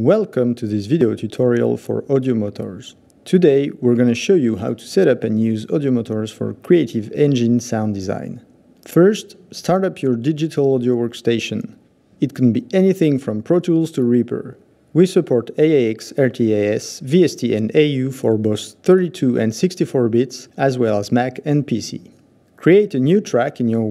Welcome to this video tutorial for Audiomotors. Today we're going to show you how to set up and use Audiomotors for creative engine sound design. First, start up your digital audio workstation. It can be anything from Pro Tools to Reaper. We support AAX, RTAS, VST and AU for both 32 and 64 bits, as well as Mac and PC. Create a new track in your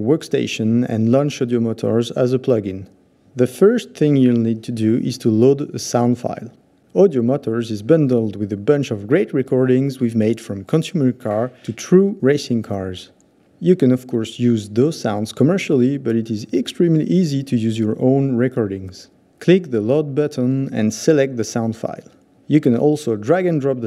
workstation and launch Audiomotors as a plugin. The first thing you'll need to do is to load a sound file. Audiomotors is bundled with a bunch of great recordings we've made from consumer car to true racing cars. You can of course use those sounds commercially, but it is extremely easy to use your own recordings. Click the load button and select the sound file. You can also drag and drop the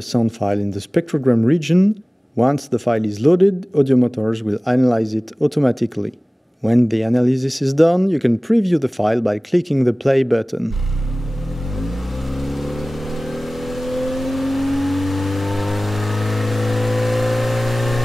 sound file in the spectrogram region. Once the file is loaded, Audiomotors will analyze it automatically. When the analysis is done, you can preview the file by clicking the play button.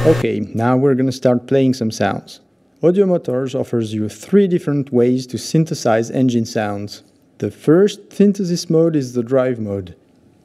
Okay, now we're gonna start playing some sounds. Audiomotors offers you three different ways to synthesize engine sounds. The first synthesis mode is the drive mode.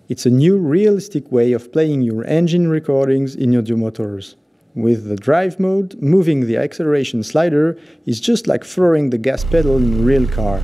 It's a new realistic way of playing your engine recordings in Audiomotors. With the drive mode, moving the acceleration slider is just like throwing the gas pedal in a real car.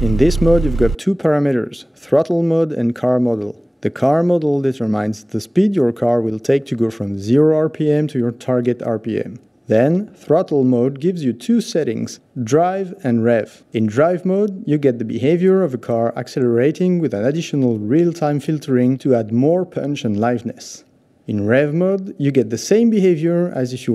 In this mode you've got two parameters, throttle mode and car model. The car model determines the speed your car will take to go from 0 RPM to your target RPM. Then, throttle mode gives you two settings, drive and rev. In drive mode, you get the behavior of a car accelerating with an additional real-time filtering to add more punch and liveness. In rev mode, you get the same behavior as if you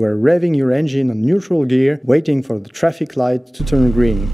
were revving your engine on neutral gear, waiting for the traffic light to turn green.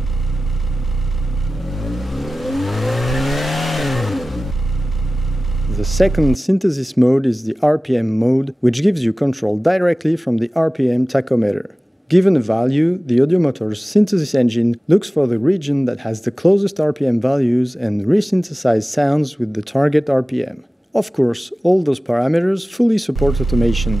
The second synthesis mode is the RPM mode, which gives you control directly from the RPM tachometer. Given a value, the audio Audiomotor's synthesis engine looks for the region that has the closest RPM values and resynthesizes sounds with the target RPM. Of course, all those parameters fully support automation.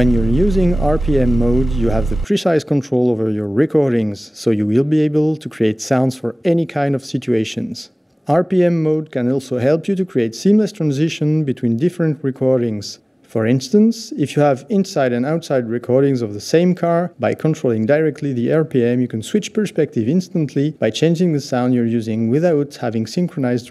When you're using RPM mode, you have the precise control over your recordings, so you will be able to create sounds for any kind of situations. RPM mode can also help you to create seamless transition between different recordings. For instance, if you have inside and outside recordings of the same car, by controlling directly the RPM, you can switch perspective instantly by changing the sound you're using without having synchronized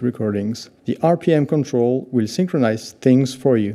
recordings. The RPM control will synchronize things for you.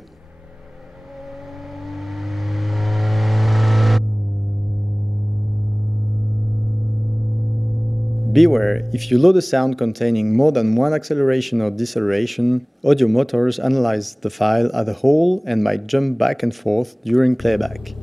Beware, if you load a sound containing more than one acceleration or deceleration, Audiomotors analyze the file as a whole and might jump back and forth during playback.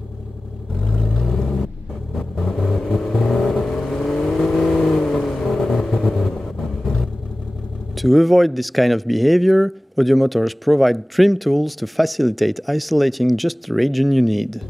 To avoid this kind of behavior, Audiomotors provide trim tools to facilitate isolating just the region you need.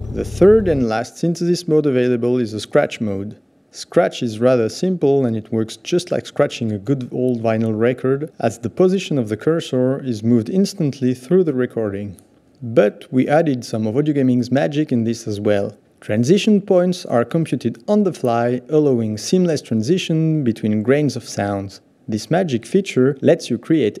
Third and last synthesis mode available is the scratch mode. Scratch is rather simple and it works just like scratching a good old vinyl record as the position of the cursor is moved instantly through the recording. But we added some of audio gaming's magic in this as well. Transition points are computed on the fly, allowing seamless transition between grains of sounds. This magic feature lets you create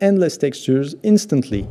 endless textures instantly.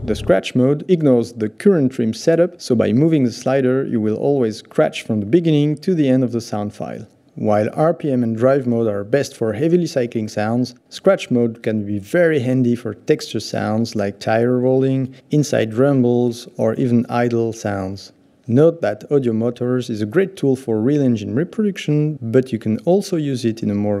The scratch mode ignores the current trim setup, so by moving the slider you will always scratch from the beginning to the end of the sound file. While RPM and drive mode are best for heavily cycling sounds, scratch mode can be very handy for texture sounds like tire rolling, inside rumbles, or even idle sounds. Note that Audiomotors is a great tool for real engine reproduction, but you can also use it in a more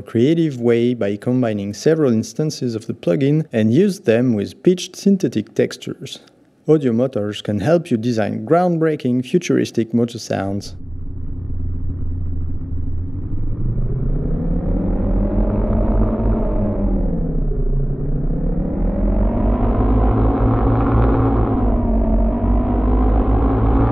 creative way by combining several instances of the plugin and use them with pitched synthetic textures. Audiomotors can help you design groundbreaking futuristic motor sounds.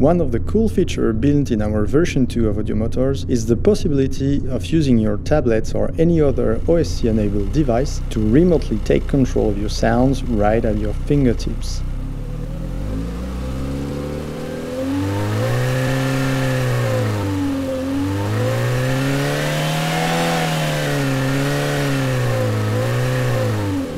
One of the cool features built in our version 2 of Audiomotors is the possibility of using your tablets or any other OSC-enabled device to remotely take control of your sounds right at your fingertips.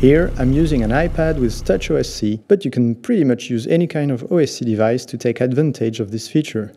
Here I'm using an iPad with TouchOSC, but you can pretty much use any kind of OSC device to take advantage of this feature.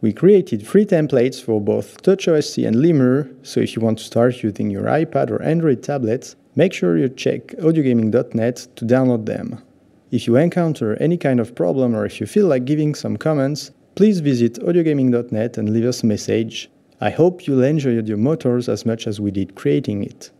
We created free templates for both TouchOSC and Lemur, so if you want to start using your iPad or Android tablet, make sure you check audiogaming.net to download them. If you encounter any kind of problem or if you feel like giving some comments, please visit audiogaming.net and leave us a message. I hope you'll enjoy Audiomotors as much as we did creating it.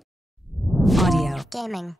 Audio Gaming